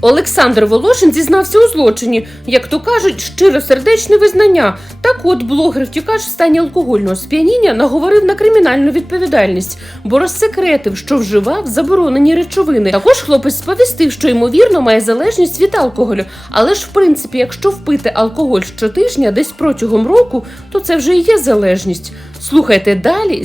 Олександр Волошин зізнався у злочині, як то кажуть, щиросердечне визнання. Так от блогер втікач в стані алкогольного сп'яніння наговорив на кримінальну відповідальність, бо розсекретив, що вживав заборонені речовини. Також хлопець сповістив, що ймовірно має залежність від алкоголю. Але ж, в принципі, якщо впити алкоголь щотижня десь протягом року, то це вже і є залежність. Слухайте далі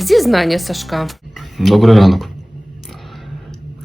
зізнання Сашка. Добрий ранок.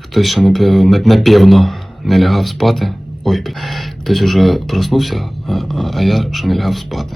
Хтось ще напев- на- напевно не лягав спати. Ой, хтось уже проснувся, а, я ще не лягав спати.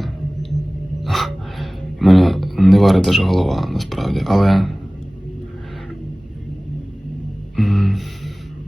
У мене не варить даже голова насправді, але.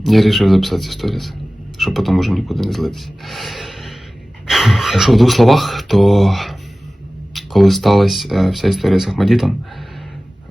Я вирішив записати сторіс, щоб потім уже нікуди не злитися. Якщо в двох словах, то коли сталася е, вся історія з Ахмадітом,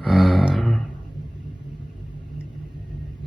е,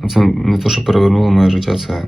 Ну, Це не те, що перевернуло моє життя, це.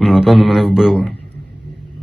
Ну, напевно, мене вбило.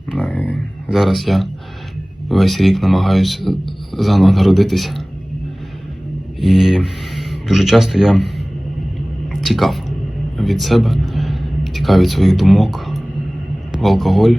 Ну, і зараз я весь рік намагаюся заново народитися. І дуже часто я тікав від себе, тікав від своїх думок, в алкоголь,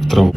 в траву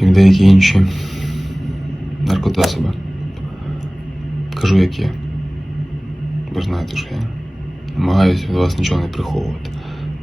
і в деякі інші наркотасоби. Кажу, як є. Ви знаєте, що я намагаюся від вас нічого не приховувати.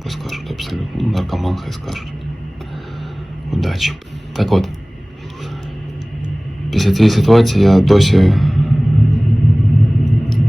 Бо скажуть абсолютно. Ну, наркоман хай скажуть. Удачі. Так от. Після цієї ситуації я досі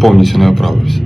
повністю не оправився.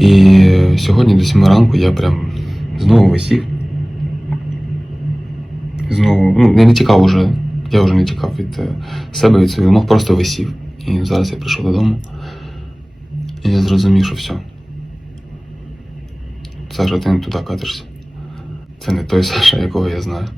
І сьогодні до 7 ранку я прям знову висів. Знову, ну, я не тікав уже, я вже не тікав від е, себе, від своїх просто висів. І зараз я прийшов додому. І я зрозумів, що все. Саша, ти не туди катишся. Це не той Саша, якого я знаю.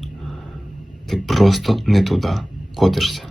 Ти просто не туди котишся.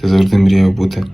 Ти завжди мріяв бути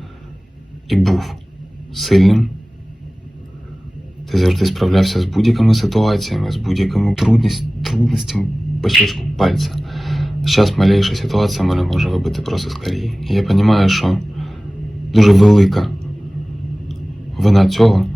і був сильним. Ти завжди справлявся з будь-якими ситуаціями, з будь-якими трудностями по пальця. Зараз малейша ситуація мене може вибити просто з колії. І я розумію, що дуже велика вина цього,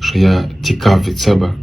що я тікав від себе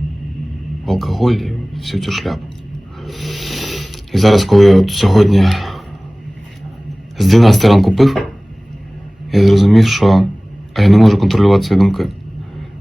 в алкоголь і всю цю шляпу. І зараз, коли я от сьогодні з 12 ранку пив, я зрозумів, що а я не можу контролювати свої думки.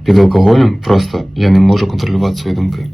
Під алкоголем просто я не можу контролювати свої думки.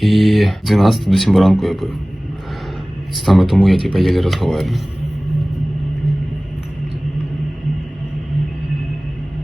І з 12 до 7 ранку я пив. Саме тому я типа єлі розговорюю.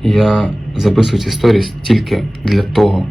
Я записую ці сторіс тільки для того,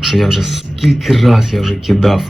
що я вже скільки раз я вже кидав,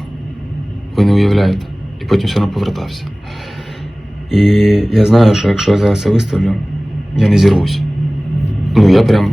ви не уявляєте, і потім все одно повертався. І я знаю, що якщо я зараз це виставлю, я не зірвусь. Ну я прям.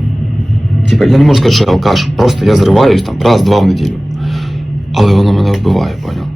Типа, я не можу сказати, що я алкаш, просто я зриваюсь там раз-два в неділю. Але воно мене вбиває, поняв?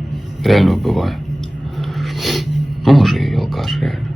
Реально вбиває. Ну, може і алкаш, реально.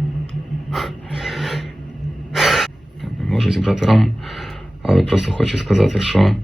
Можу зібрати раму, але просто хочу сказати, що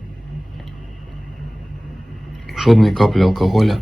жодної каплі алкоголя,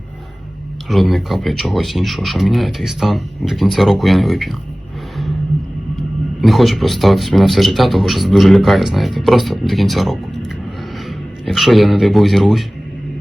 жодної каплі чогось іншого, що міняє твій стан, до кінця року я не вип'ю. Не хочу просто ставити собі на все життя, того що це дуже лякає, знаєте, просто до кінця року. Якщо я, не дай Бог, зірвусь,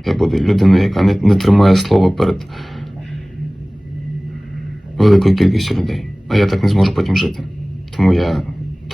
я буду людиною, яка не, не тримає слово перед великою кількістю людей. А я так не зможу потім жити. Тому я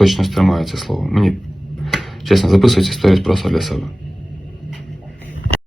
точно стримаю це слово. Мені, чесно, записується сторіс просто для себе.